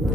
Hmm.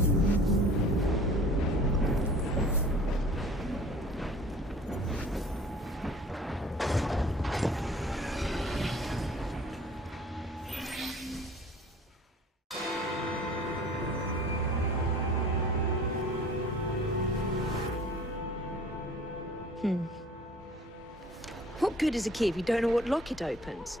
What good is a key if you don't know what lock it opens?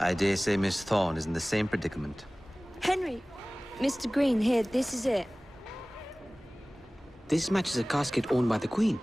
I dare say Miss Thorne is in the same predicament. Henry! Mr. Green, here, this is it. This matches a casket owned by the Queen,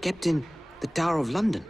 kept in the Tower of London.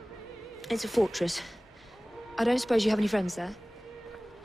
It's a fortress. I don't suppose you have any friends there?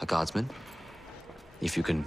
A guardsman? If you can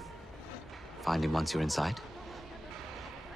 find him once you're inside.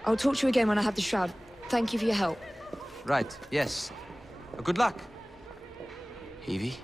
I'll talk to you again when I have the shroud. Thank you for your help. Right, yes. Good luck. Evie?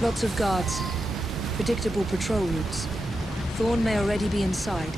Lots of guards. Predictable patrol routes. Thorne may already be inside.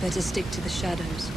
Better stick to the shadows.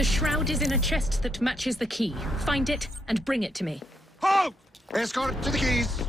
The shroud is in a chest that matches the key. Find it and bring it to me. Halt! Escort to the keys.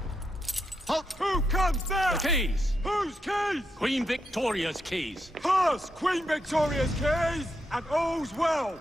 Halt! Who comes there? The keys. Whose keys? Queen Victoria's keys. Hers, Queen Victoria's keys, and all's well.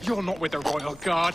You're not with the Royal Guard.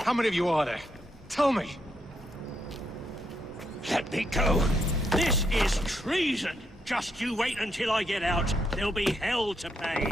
How many of you are there? Tell me. Let me go. This is treason. Just you wait until I get out. There'll be hell to pay.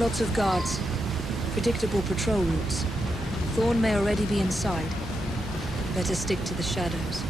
Lots of guards. Predictable patrol routes. Thorne may already be inside. Better stick to the shadows.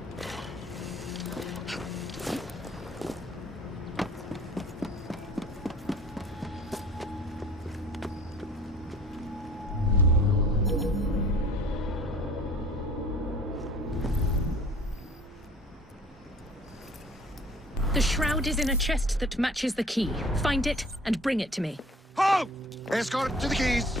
The shroud is in a chest that matches the key. Find it and bring it to me. Halt! Escort to the keys.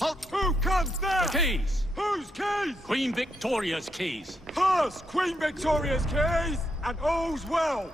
Halt! Who comes there? The keys. Whose keys? Queen Victoria's keys. Hers, Queen Victoria's keys, and all's well.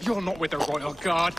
You're not with the Royal Guard.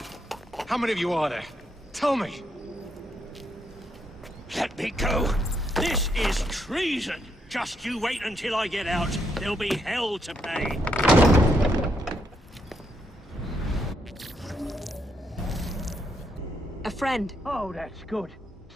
How many of you are there? Tell me. Let me go. This is treason. Just you wait until I get out. There'll be hell to pay. A friend. Oh, that's good.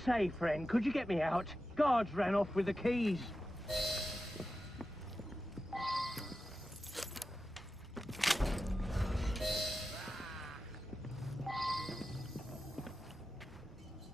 Say, friend, could you get me out? Guards ran off with the keys.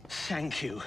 Thank you.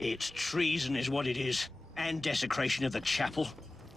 It's treason is what it is. And desecration of the chapel.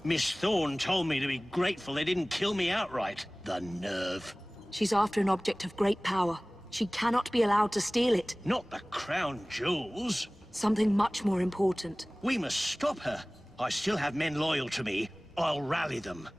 Miss Thorne told me to be grateful they didn't kill me outright. The nerve. She's after an object of great power. She cannot be allowed to steal it. Not the crown jewels. Something much more important. We must stop her. I still have men loyal to me. I'll rally them.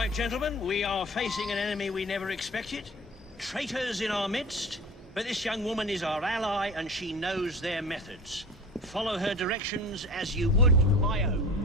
Right, gentlemen, we are facing an enemy we never expected. Traitors in our midst. But this young woman is our ally and she knows their methods. Follow her directions as you would my own.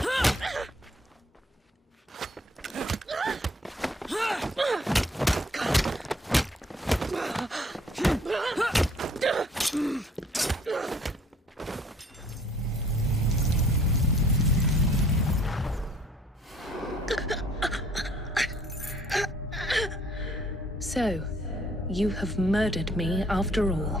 You have murdered me after all.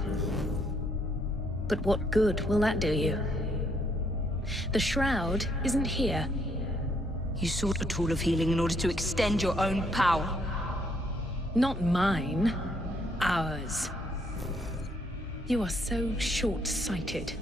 But what good will that do you? The shroud isn't here. You sought a tool of healing in order to extend your own power. Not mine. Ours. You are so short sighted.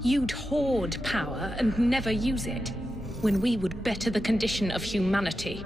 You'd hoard power and never use it, when we would better the condition of humanity.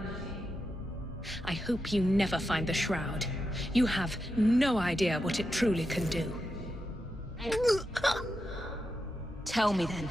I hope you never find the Shroud. You have no idea what it truly can do. Tell me then.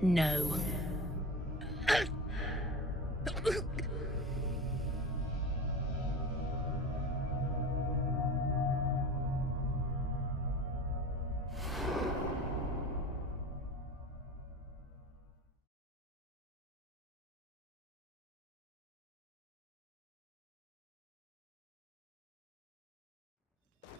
No.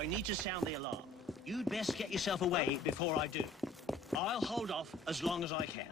I need to sound the alarm. You'd best get yourself away before I do. I'll hold off as long as I can.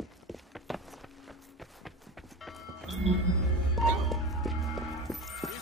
You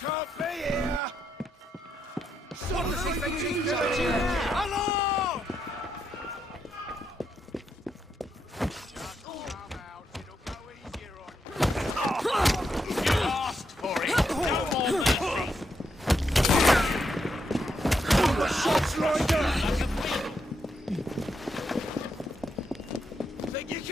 can't be here! What does he think he's doing? Alarm!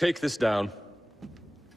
Take this down.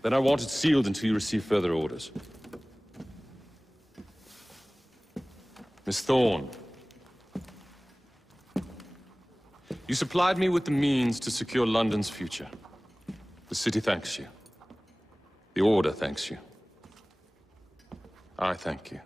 Then I want it sealed until you receive further orders. Miss Thorne. You supplied me with the means to secure London's future. The city thanks you. The Order thanks you. I thank you.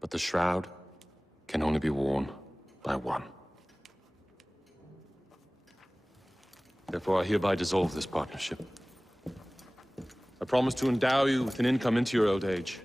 But the Shroud can only be worn by one. Therefore, I hereby dissolve this partnership. I promise to endow you with an income into your old age.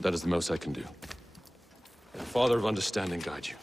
That is the most I can do. May the Father of Understanding guide you.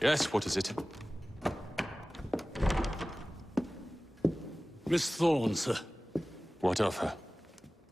Yes, what is it? Miss Thorne, sir. What of her?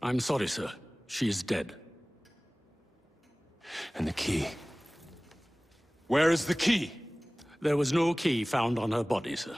I'm sorry, sir. She is dead. And the key? Where is the key? There was no key found on her body, sir.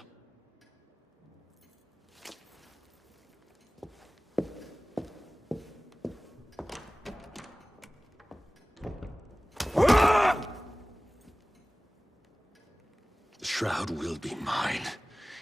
The Shroud will be mine,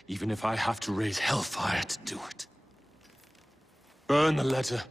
even if I have to raise hellfire to do it. Burn the letter